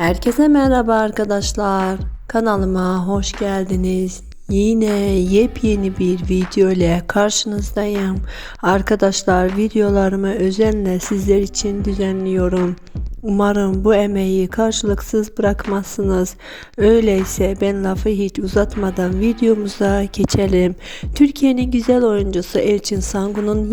Herkese merhaba arkadaşlar. Kanalıma hoş geldiniz. Yine yepyeni bir video ile karşınızdayım. Arkadaşlar videolarımı özenle sizler için düzenliyorum. Umarım bu emeği karşılıksız bırakmazsınız. Öyleyse ben lafı hiç uzatmadan videomuza geçelim. Türkiye'nin güzel oyuncusu Elçin Sangun'un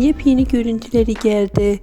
yepyeni görüntüleri geldi.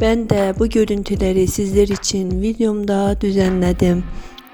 Ben de bu görüntüleri sizler için videomda düzenledim.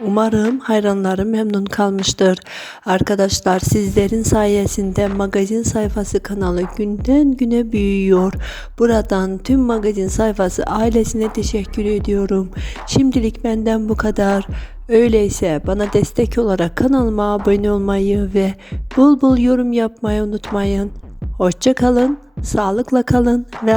Umarım hayranlarım memnun kalmıştır. Arkadaşlar sizlerin sayesinde magazin sayfası kanalı günden güne büyüyor. Buradan tüm magazin sayfası ailesine teşekkür ediyorum. Şimdilik benden bu kadar. Öyleyse bana destek olarak kanalıma abone olmayı ve bul bul yorum yapmayı unutmayın. Hoşça kalın, sağlıkla kalın ve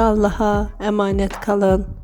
Allah'a emanet kalın.